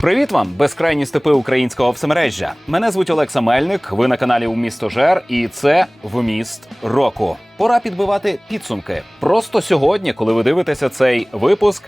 Привіт вам, безкрайні степи українського всемережжя. Мене звуть Олекса Мельник. Ви на каналі у місто Жер, і це вміст року. Пора підбивати підсумки. Просто сьогодні, коли ви дивитеся цей випуск,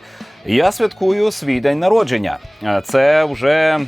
я святкую свій день народження. Це вже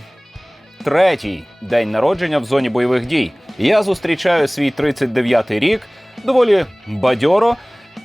третій день народження в зоні бойових дій. Я зустрічаю свій 39-й рік доволі бадьоро.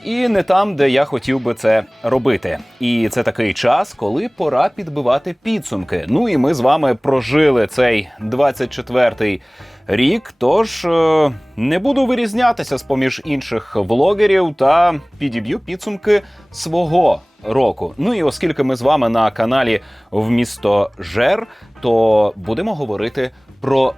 І не там, де я хотів би це робити. І це такий час, коли пора підбивати підсумки. Ну і ми з вами прожили цей 24-й рік. Тож е, не буду вирізнятися з поміж інших влогерів та підіб'ю підсумки свого року. Ну і оскільки ми з вами на каналі в місто Жер, то будемо говорити про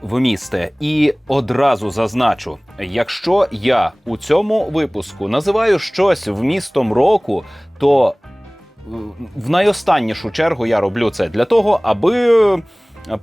вмісти. І одразу зазначу: якщо я у цьому випуску називаю щось вмістом року, то е, в найостаннішу чергу я роблю це для того, аби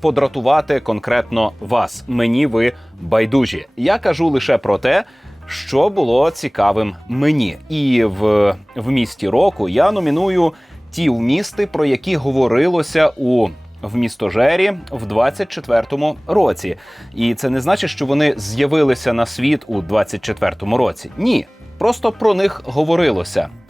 подратувати конкретно вас. Мені ви байдужі. Я кажу лише про те. Що було цікавим мені, і в, місті року я номіную ті вмісти, про які говорилося у в містожері в 24-му році. І це не значить, що вони з'явилися на світ у 24-му році. Ні, просто про них говорилося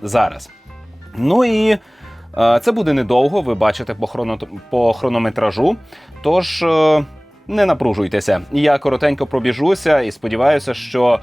зараз. Ну і е, це буде недовго, ви бачите по, хроно, по хронометражу. Тож е, не напружуйтеся. Я коротенько пробіжуся і сподіваюся, що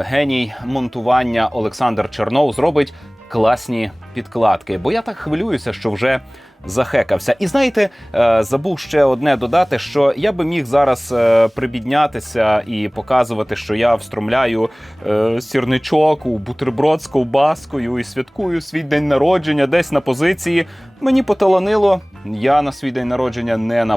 геній монтування Олександр Чернов зробить класні підкладки. Бо я так хвилююся, що вже захекався. І знаєте, е, забув ще одне додати, що я би міг зараз е, прибіднятися і показувати, що я встромляю е, сірничок у бутерброд з ковбаскою і святкую свій день народження десь на позиції. Мені поталанило. Я на свій день народження не на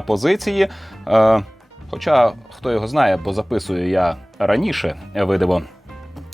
позиції. Е, Хоча хто його знає, бо записую я раніше видиво.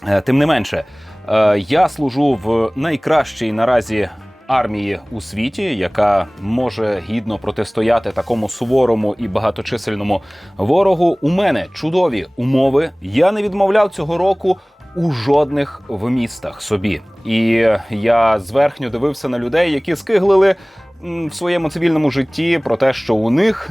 Е, Тим не менше, е, я служу в найкращій наразі армії у світі, яка може гідно протистояти такому суворому і багаточисельному ворогу. У мене чудові умови. Я не відмовляв цього року. У жодних вмістах собі, і я зверхньо дивився на людей, які скиглили в своєму цивільному житті про те, що у них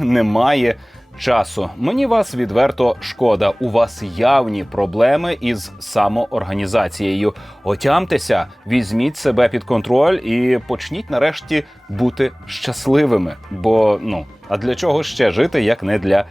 немає часу. Мені вас відверто шкода. У вас явні проблеми із самоорганізацією. Отямтеся, візьміть себе під контроль і почніть нарешті бути щасливими. Бо ну а для чого ще жити, як не для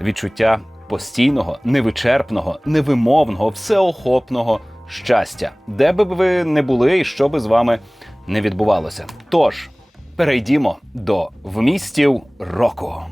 відчуття постійного, невичерпного, невимовного, всеохопного щастя, де би ви не були і що би з вами не відбувалося. Тож перейдімо до вмістів року.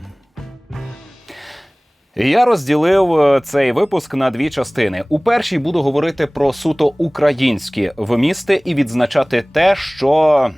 Я розділив е, цей випуск на дві частини. У першій буду говорити про суто українські вмісти і відзначати те, що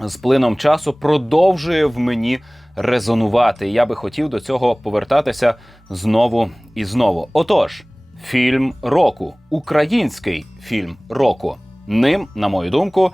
з плином часу продовжує в мені резонувати. Я би хотів до цього повертатися знову і знову. Отож, фільм року, український фільм року. Ним, на мою думку,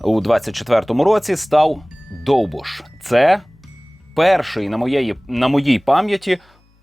у 24-му році став Довбуш. Це перший на моєї на моїй пам'яті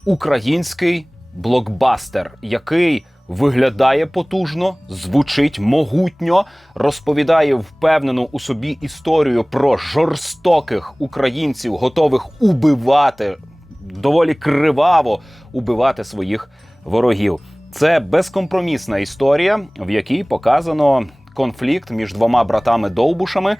український блокбастер, який виглядає потужно, звучить могутньо, розповідає впевнену у собі історію про жорстоких українців, готових убивати доволі криваво убивати своїх ворогів. Це безкомпромісна історія, в якій показано конфлікт між двома братами Довбушами.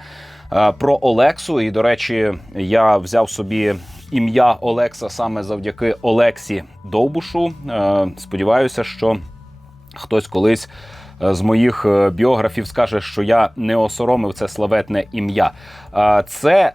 Е, Про Олексу, і до речі, я взяв собі ім'я Олекса саме завдяки Олексі Довбушу. Е, Сподіваюся, що хтось колись е, з моїх е, біографів скаже, що я не осоромив це славетне ім'я. Це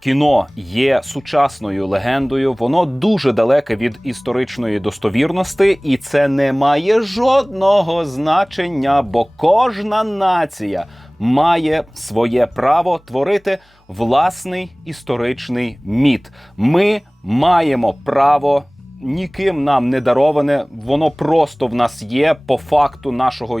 кіно є сучасною легендою, воно дуже далеке від історичної достовірності, і це не має жодного значення, бо кожна нація має своє право творити власний історичний міт. Ми маємо право. Ніким нам не дароване, воно просто в нас є по факту нашого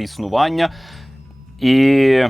існування. І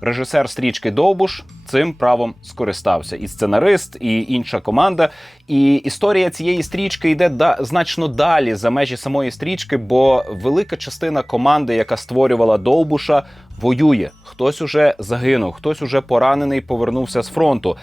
режисер стрічки Довбуш цим правом скористався. І сценарист, і інша команда. І історія цієї стрічки йде да, значно далі за межі самої стрічки, бо велика частина команди, яка створювала Довбуша, воює. Хтось уже загинув, хтось уже поранений, повернувся з фронту.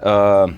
Е,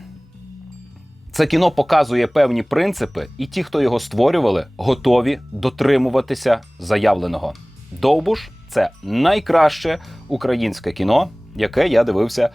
Це кіно показує певні принципи, і ті, хто його створювали, готові дотримуватися заявленого. Довбуш це найкраще українське кіно, яке я дивився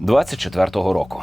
24-го року.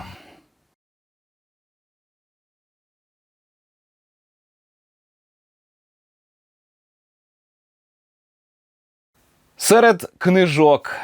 Серед книжок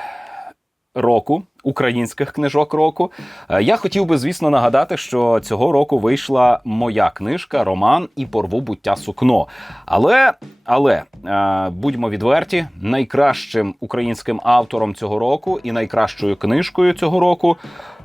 року, українських книжок року, е, я хотів би, звісно, нагадати, що цього року вийшла моя книжка Роман і порву буття сукно. Але, але е, будьмо відверті, найкращим українським автором цього року і найкращою книжкою цього року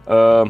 е,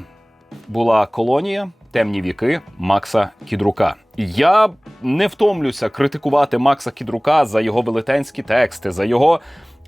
була колонія. Темні віки Макса Кідрука. Я не втомлюся критикувати Макса Кідрука за його велетенські тексти, за його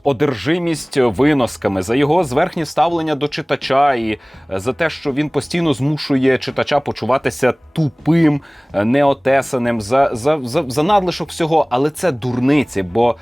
одержимість виносками, за його зверхнє ставлення до читача і е, за те, що він постійно змушує читача почуватися тупим, е, неотесаним, за, за, за, за надлишок всього. Але це дурниці, бо.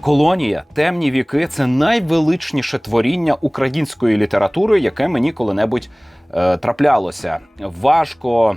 Колонія, темні віки це найвеличніше творіння української літератури, яке мені коли-небудь е, траплялося. Важко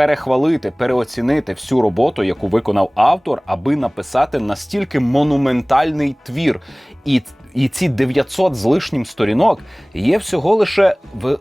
перехвалити, переоцінити всю роботу, яку виконав автор, аби написати настільки монументальний твір. І і ці 900 з лишнім сторінок є всього лише в е,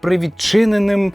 привідчиненим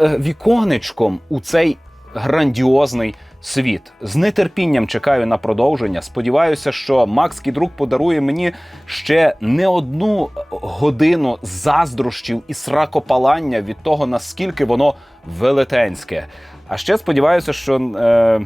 е, віконечком у цей грандіозний світ. З нетерпінням чекаю на продовження. Сподіваюся, що Макс Кідрук подарує мені ще не одну годину заздрощів і сракопалання від того, наскільки воно велетенське. А ще сподіваюся, що е,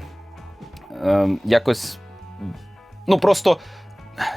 е, якось ну просто.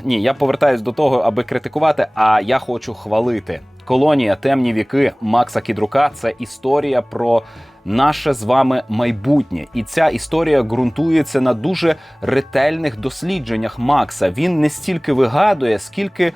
Ні, я повертаюсь до того, аби критикувати, а я хочу хвалити. Колонія темні віки Макса Кідрука це історія про наше з вами майбутнє. І ця історія ґрунтується на дуже ретельних дослідженнях Макса. Він не стільки вигадує, скільки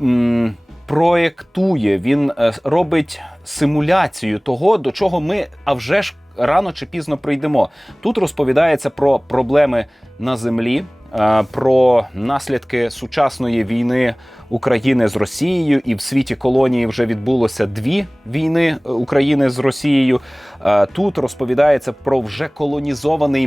м проєктує, він е, робить симуляцію того, до чого ми а вже ж рано чи пізно прийдемо. Тут розповідається про проблеми на землі. Е, про наслідки сучасної війни України з Росією, і в світі колонії вже відбулося дві війни е, України з Росією. Е, тут розповідається про вже колонізований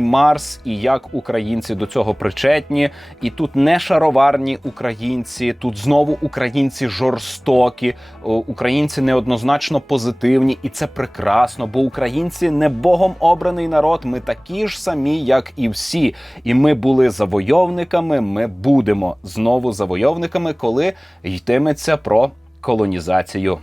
Марс і як українці до цього причетні. І тут не шароварні українці, тут знову українці жорстокі, українці неоднозначно позитивні, і це прекрасно, бо українці не богом обраний народ. Ми такі ж самі, як і всі. І ми були завойовниками. Ми будемо знову завойовниками, коли йтиметься про колонізацію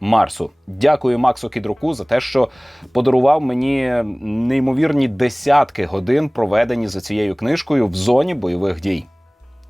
Марсу. Дякую Максу Кідруку за те, що подарував мені неймовірні десятки годин, проведені за цією книжкою в зоні бойових дій.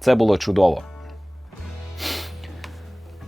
Це було чудово.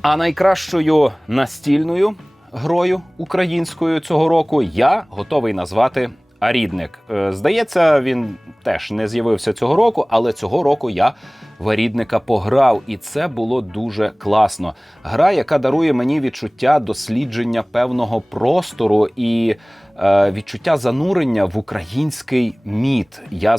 А найкращою настільною грою українською цього року я готовий назвати Арідник. Е, здається, він теж не з'явився цього року, але цього року я варідника пограв, і це було дуже класно. Гра, яка дарує мені відчуття дослідження певного простору і е, відчуття занурення в український міт. Я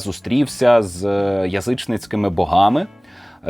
зустрівся з е, язичницькими богами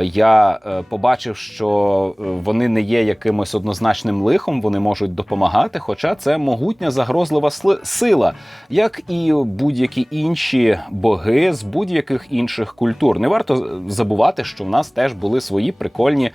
я е, побачив, що е, вони не є якимось однозначним лихом, вони можуть допомагати. Хоча це могутня загрозлива сила, як і будь-які інші боги з будь-яких інших культур. Не варто забувати, що в нас теж були свої прикольні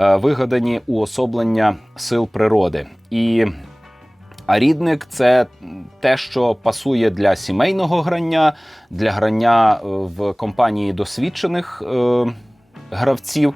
е, вигадані уособлення сил природи. І а рідник це те, що пасує для сімейного грання, для грання в компанії досвідчених гравців,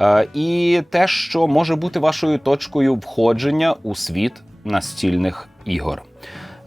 е, і те, що може бути вашою точкою входження у світ настільних ігор.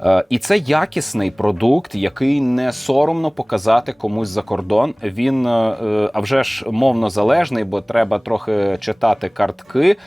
Е, і це якісний продукт, який не соромно показати комусь за кордон. Він е, а вже ж мовно залежний, бо треба трохи читати картки.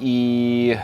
І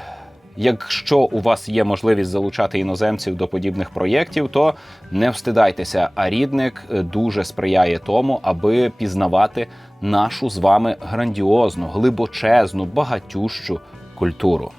Якщо у вас є можливість залучати іноземців до подібних проєктів, то не встидайтеся. А рідник дуже сприяє тому, аби пізнавати нашу з вами грандіозну, глибочезну, багатющу культуру.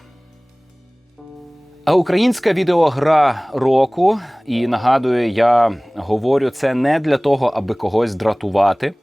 А українська відеогра року, і нагадую, я говорю це не для того, аби когось дратувати.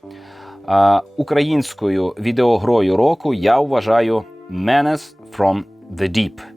А Українською відеогрою року я вважаю Menace from the Deep.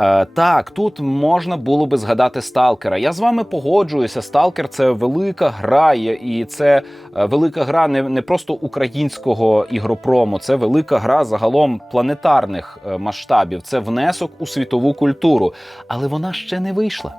Е, так, тут можна було би згадати Сталкера. Я з вами погоджуюся. Сталкер це велика гра, і це е, велика гра не, не просто українського ігропрому, це велика гра загалом планетарних е, масштабів. Це внесок у світову культуру. Але вона ще не вийшла.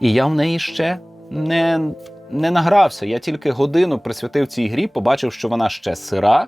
І я в неї ще не не награвся. Я тільки годину присвятив цій грі, побачив, що вона ще сира,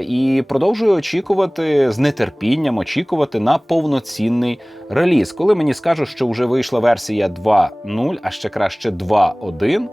і продовжую очікувати з нетерпінням, очікувати на повноцінний реліз. Коли мені скажуть, що вже вийшла версія 2.0, а ще краще 2.1,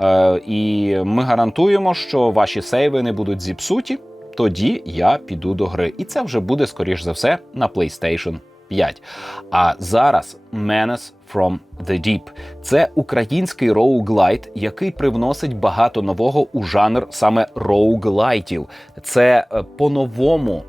е, і ми гарантуємо, що ваші сейви не будуть зіпсуті. Тоді я піду до гри, і це вже буде скоріш за все на PlayStation 5. А зараз Menace from the Deep. Це український роуглайт, який привносить багато нового у жанр саме роуглайтів. Це е, по-новому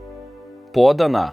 подана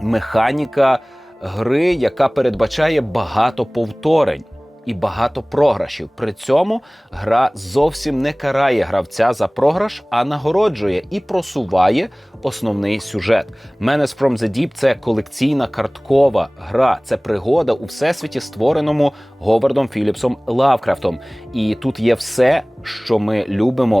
механіка гри, яка передбачає багато повторень і багато програшів. При цьому гра зовсім не карає гравця за програш, а нагороджує і просуває основний сюжет. Menace from the Deep – це колекційна карткова гра, це пригода у всесвіті, створеному Говардом Філіпсом Лавкрафтом. І тут є все, що ми любимо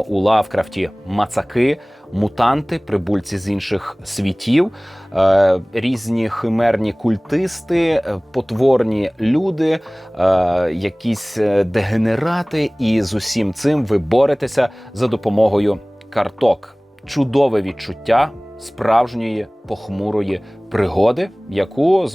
у Лавкрафті: мацаки мутанти, прибульці з інших світів, е, різні химерні культисти, е, потворні люди, е, якісь дегенерати, і з усім цим ви боретеся за допомогою карток. Чудове відчуття справжньої похмурої пригоди, яку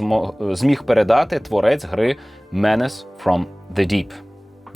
зміг передати творець гри Menace from the Deep.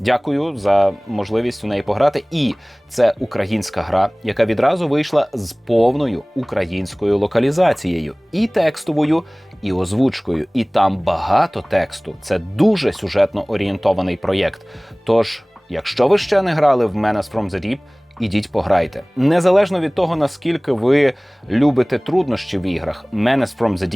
Дякую за можливість у неї пограти. І це українська гра, яка відразу вийшла з повною українською локалізацією, і текстовою, і озвучкою. І там багато тексту. Це дуже сюжетно орієнтований проєкт. Тож, якщо ви ще не грали в Menace from the Deep, ідіть пограйте. Незалежно від того, наскільки ви любите труднощі в іграх, Menace from the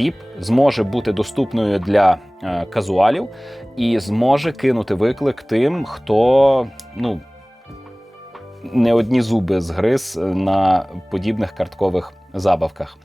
Deep зможе бути доступною для е, казуалів і зможе кинути виклик тим, хто ну. Не одні зуби згриз на подібних карткових забавках.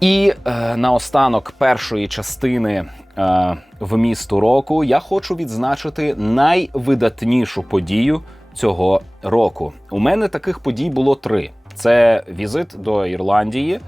І е, наостанок першої частини е, в місту року я хочу відзначити найвидатнішу подію цього року. У мене таких подій було три: це візит до Ірландії,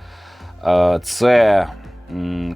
е, це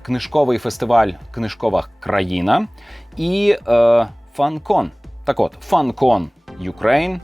книжковий фестиваль Книжкова країна і е, Фанкон. Так от, Фанкон Ukraine.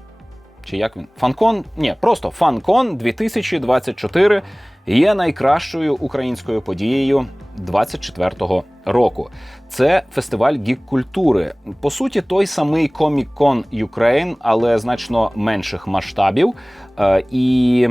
Чи як він? Фанкон? Ні, просто Фанкон 2024 є найкращою українською подією 24-го року. Це фестиваль гік-культури. По суті, той самий Comic-Con Ukraine, але значно менших масштабів. Е, і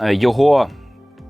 е, його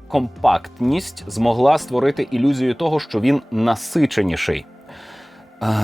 компактність змогла створити ілюзію того, що він насиченіший.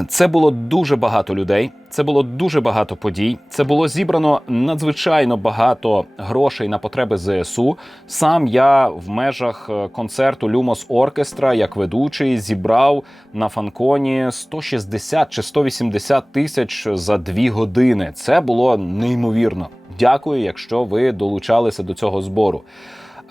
Це було дуже багато людей, це було дуже багато подій. Це було зібрано надзвичайно багато грошей на потреби ЗСУ. Сам я в межах е, концерту Люмос Оркестра як ведучий зібрав на фанконі 160 чи 180 тисяч за дві години. Це було неймовірно. Дякую, якщо ви долучалися до цього збору.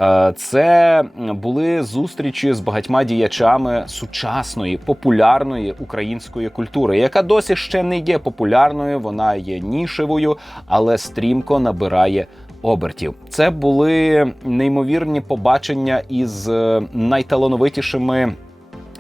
Е, це були зустрічі з багатьма діячами сучасної популярної української культури, яка досі ще не є популярною, вона є нішевою, але стрімко набирає обертів. Це були неймовірні побачення із е, найталановитішими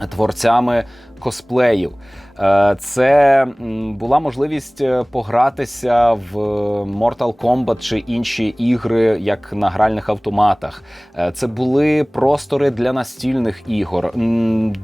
творцями косплеїв. Е, це була можливість е, погратися в Mortal Kombat чи інші ігри, як на гральних автоматах. Е, це були простори для настільних ігор,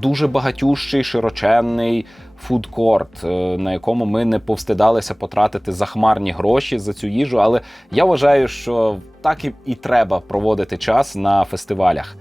дуже багатющий широченний фудкорт, на якому ми не повстидалися потратити захмарні гроші за цю їжу. Але я вважаю, що так і, і треба проводити час на фестивалях.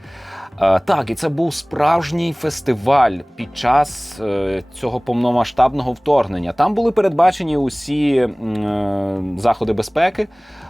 Е, так, і це був справжній фестиваль під час е, цього повномасштабного вторгнення. Там були передбачені усі е, заходи безпеки,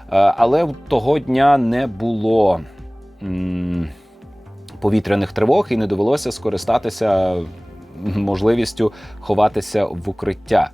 але того дня не було повітряних тривог і не довелося скористатися можливістю ховатися в укриття.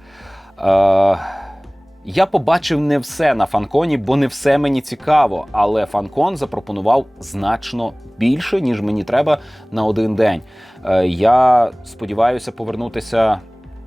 Я побачив не все на фанконі, бо не все мені цікаво. Але фанкон запропонував значно більше, ніж мені треба на один день. Е, Я сподіваюся повернутися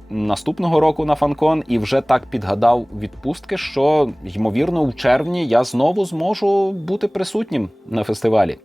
наступного року на фанкон і вже так підгадав відпустки, що ймовірно в червні я знову зможу бути присутнім на фестивалі.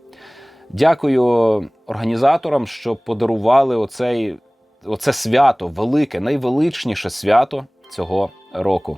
Дякую організаторам, що подарували оцей, оце свято, велике, найвеличніше свято цього року.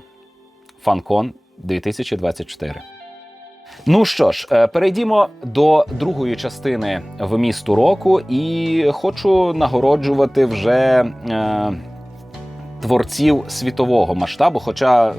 Фанкон 2024. Ну що ж, е, перейдімо до другої частини в місту року, і хочу нагороджувати вже е, творців світового масштабу. Хоча е,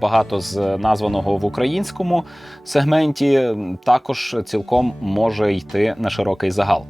багато з названого в українському сегменті також цілком може йти на широкий загал.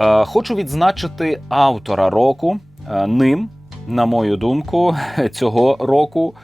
Е, хочу відзначити автора року. Е, ним, на мою думку, цього року,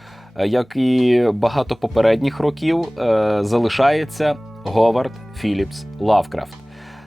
як і багато попередніх років, е, залишається Говард Філіпс Лавкрафт.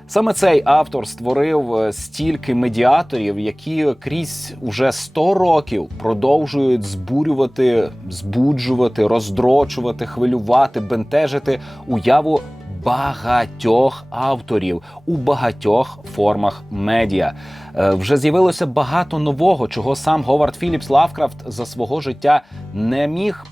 Саме цей автор створив е, стільки медіаторів, які крізь уже 100 років продовжують збурювати, збуджувати, роздрочувати, хвилювати, бентежити уяву багатьох авторів у багатьох формах медіа. Е, Вже з'явилося багато нового, чого сам Говард Філіпс Лавкрафт за свого життя не міг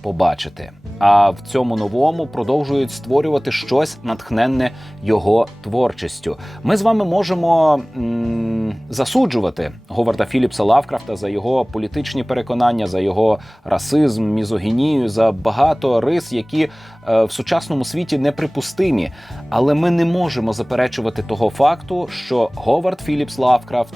побачити. А в цьому новому продовжують створювати щось натхненне його творчістю. Ми з вами можемо м- засуджувати Говарда Філіпса Лавкрафта за його політичні переконання, за його расизм, мізогінію, за багато рис, які е, в сучасному світі неприпустимі. Але ми не можемо заперечувати того факту, що Говард Філіпс Лавкрафт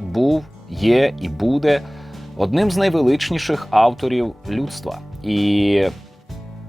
був, є і буде одним з найвеличніших авторів людства. І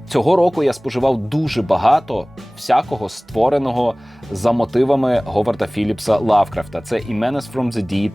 цього року я споживав дуже багато всякого створеного за мотивами Говарда Філіпса Лавкрафта. Це Menace from the Deep,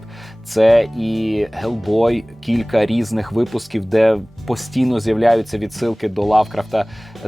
це і Hellboy, кілька різних випусків, де постійно з'являються відсилки до Лавкрафта.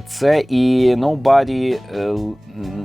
Це і Nobody, е,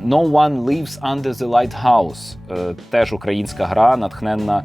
No One Lives Under the Lighthouse, е, теж українська гра, натхненна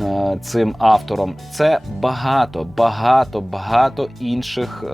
е, цим автором. Це багато, багато, багато інших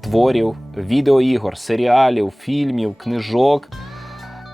творів, відеоігор, серіалів, фільмів, книжок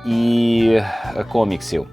і коміксів.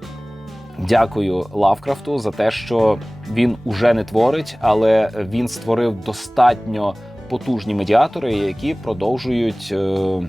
Дякую Лавкрафту за те, що він уже не творить, але він створив достатньо потужні медіатори, які продовжують е,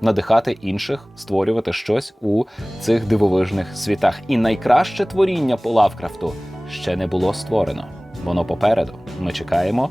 надихати інших створювати щось у цих дивовижних світах. І найкраще творіння по Лавкрафту ще не було створено. Воно попереду. Ми чекаємо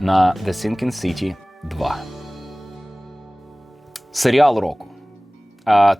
на The Sinking City 2. Серіал року.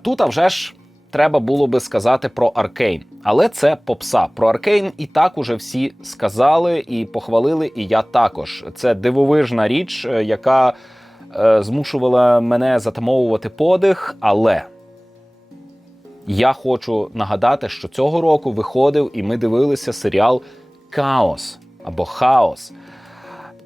Тут, а вже ж, треба було би сказати про Аркейн. Але це попса. Про Аркейн і так уже всі сказали і похвалили, і я також. Це дивовижна річ, е, яка е, змушувала мене затамовувати подих. Але я хочу нагадати, що цього року виходив і ми дивилися серіал Каос або Хаос.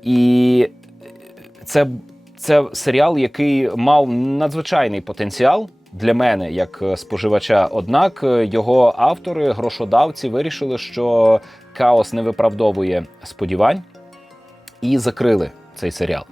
І це, це серіал, який мав надзвичайний потенціал для мене як е, споживача. Однак е, його автори, грошодавці, вирішили, що Каос не виправдовує сподівань і закрили цей серіал.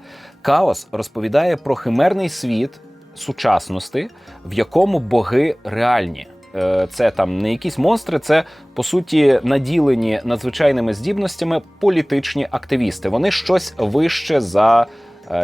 Каос розповідає про химерний світ сучасності, в якому боги реальні. Е, Це там не якісь монстри, це по суті наділені надзвичайними здібностями політичні активісти. Вони щось вище за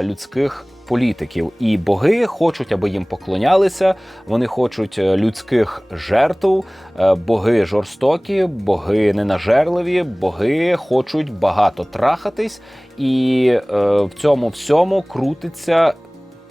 людських політиків. І боги хочуть, аби їм поклонялися. Вони хочуть е, людських жертв, е, боги жорстокі, боги ненажерливі, боги хочуть багато трахатись, і е, в цьому всьому крутиться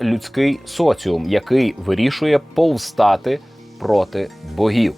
людський соціум, який вирішує повстати проти богів.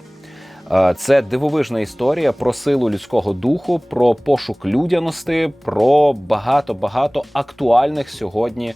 Це дивовижна історія про силу людського духу, про пошук людяності, про багато багато актуальних сьогодні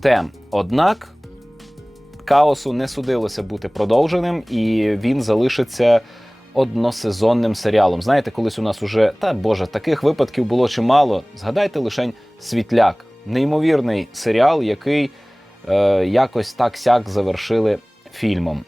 тем. Однак Каосу не судилося бути продовженим, і він залишиться односезонним серіалом. Знаєте, колись у нас уже та боже, таких випадків було чимало. Згадайте лишень Світляк, неймовірний серіал, який е, якось так сяк завершили фільмом.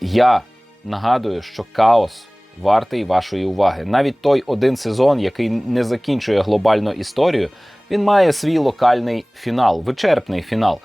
Я нагадую, що Каос вартий вашої уваги. Навіть той один сезон, який не закінчує глобальну історію, він має свій локальний фінал, вичерпний фінал.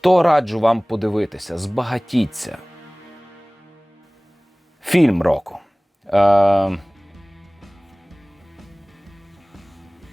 То раджу вам подивитися, збагатіться. Фільм року. Е,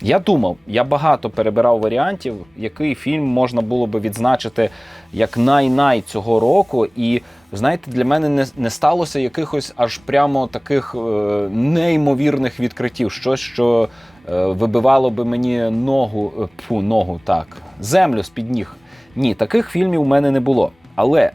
Я думав, я багато перебирав варіантів, який фільм можна було би відзначити як най-най цього року. І знаєте, для мене не, не сталося якихось аж прямо таких е, неймовірних відкриттів. Щось, що е, вибивало би мені ногу, е, пфу, ногу, так, землю з-під ніг. Ні, таких фільмів у мене не було. Але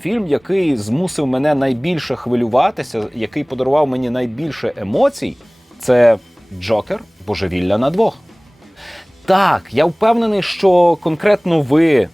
фільм, який змусив мене найбільше хвилюватися, який подарував мені найбільше емоцій, це Джокер Божевілля на двох. Так, я впевнений, що конкретно ви,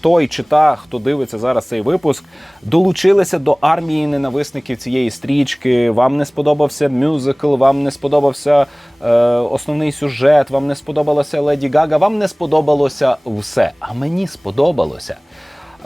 той чи та, хто дивиться зараз цей випуск, долучилися до армії ненависників цієї стрічки. Вам не сподобався мюзикл, вам не сподобався е, основний сюжет, вам не сподобалася Леді Гага, вам не сподобалося все. А мені сподобалося.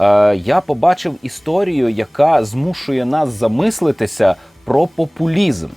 Е, я побачив історію, яка змушує нас замислитися про популізм.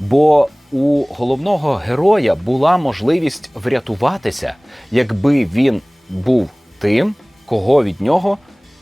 Бо у головного героя була можливість врятуватися, якби він був тим, кого від нього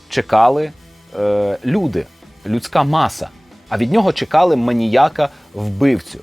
чекали е, люди, людська маса. А від нього чекали маніяка вбивцю.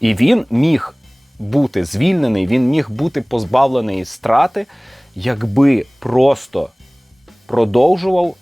І він міг бути звільнений, він міг бути позбавлений страти, якби просто продовжував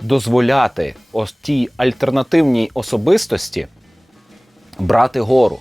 дозволяти ось тій альтернативній особистості брати гору.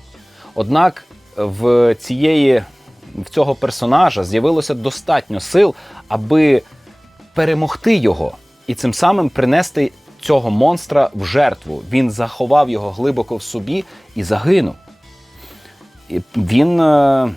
Однак в цієї в цього персонажа з'явилося достатньо сил, аби перемогти його і цим самим принести цього монстра в жертву. Він заховав його глибоко в собі і загинув. Він, е,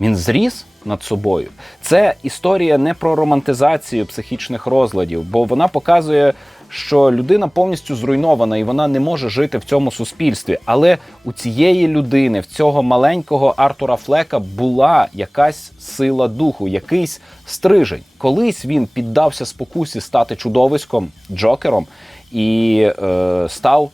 він зріс над собою. Це історія не про романтизацію психічних розладів, бо вона показує, що людина повністю зруйнована і вона не може жити в цьому суспільстві. Але у цієї людини, в цього маленького Артура Флека, була якась сила духу, якийсь стрижень. Колись він піддався спокусі стати чудовиськом, джокером і е, став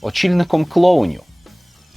очільником клоунів.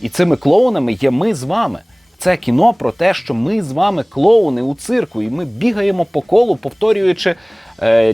І цими клоунами є ми з вами. Це кіно про те, що ми з вами клоуни у цирку, і ми бігаємо по колу, повторюючи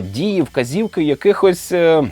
дії, вказівки якихось е,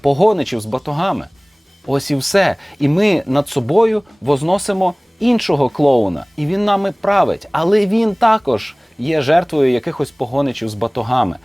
погоничів з батогами. Ось і все. І ми над собою возносимо іншого клоуна, і він нами править. Але він також є жертвою якихось погоничів з батогами.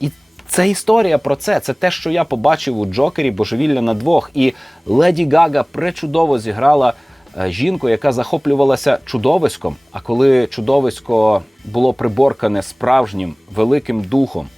І це історія про це. Це те, що я побачив у Джокері Божевілля на двох. І Леді Гага пречудово зіграла е, жінку, яка захоплювалася чудовиськом. А коли чудовисько було приборкане справжнім великим духом,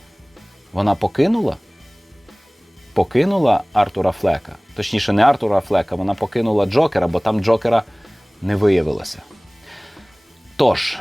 вона покинула? Покинула Артура Флека. Точніше, не Артура Флека, вона покинула Джокера, бо там Джокера не виявилося. Тож,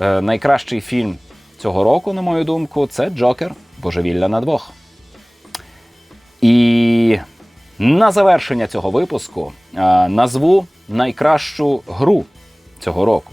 е, найкращий фільм цього року, на мою думку, це Джокер Божевілля на двох. І на завершення цього випуску е, назву найкращу гру цього року.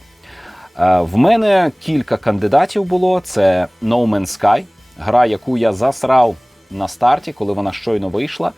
Е, В мене кілька кандидатів було: це No Man's Sky, гра, яку я засрав на старті, коли вона щойно вийшла.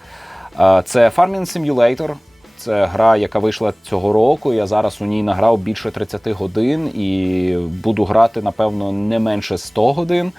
Е, Це Farming Simulator. Це гра, яка вийшла цього року. Я зараз у ній награв більше 30 годин і буду грати, напевно, не менше 100 годин.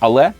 Але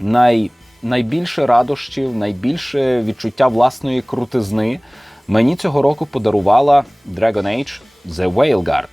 най, найбільше радощів, найбільше відчуття власної крутизни мені цього року подарувала Dragon Age The Whaleguard.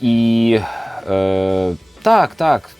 І е, так, так,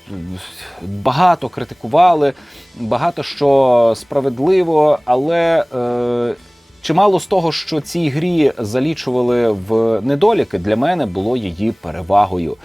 багато критикували, багато що справедливо, але е, чимало з того, що цій грі залічували в недоліки, для мене було її перевагою.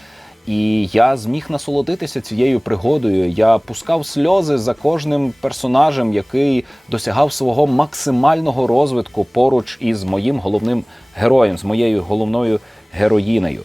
І я зміг насолодитися цією пригодою. Я пускав сльози за кожним персонажем, який досягав свого максимального розвитку поруч із моїм головним героєм, з моєю головною героїнею.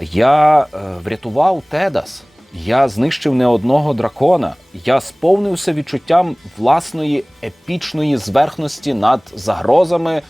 Я е, врятував Тедас. Я знищив не одного дракона. Я сповнився відчуттям власної епічної зверхності над загрозами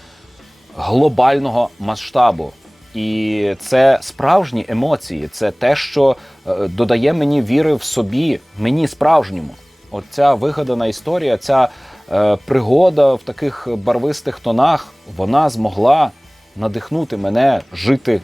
глобального масштабу. І це справжні емоції, це те, що е, додає мені віри в собі, мені справжньому. оця вигадана історія, ця е, пригода в таких барвистих тонах, вона змогла надихнути мене жити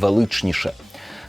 величніше.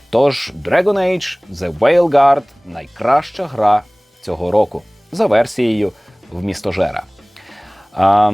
Тож Dragon Age The Whale Guard – найкраща гра цього року за версією в містожера. А,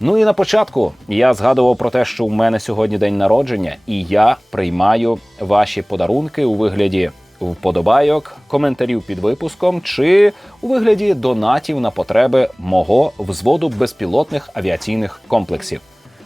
ну і на початку я згадував про те, що у мене сьогодні день народження, і я приймаю ваші подарунки у вигляді вподобайок, коментарів під випуском чи у вигляді донатів на потреби мого взводу безпілотних авіаційних комплексів.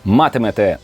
Матимете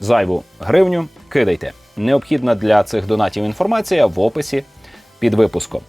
зайву гривню, кидайте. Необхідна для цих донатів інформація в описі під випуском.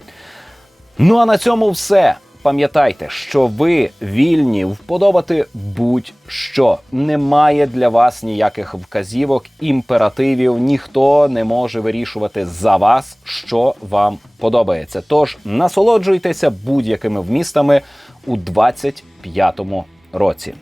Ну а на цьому все. Пам'ятайте, що ви вільні вподобати будь-що. Немає для вас ніяких вказівок, імперативів. Ніхто не може вирішувати за вас, що вам подобається. Тож насолоджуйтеся будь-якими вмістами у 25-му році.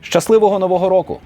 Щасливого нового року!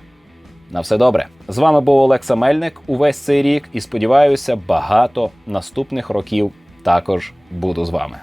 На все добре. З вами був Олекса Мельник увесь цей рік і сподіваюся, багато наступних років також буду з вами.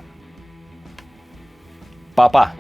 Па-па!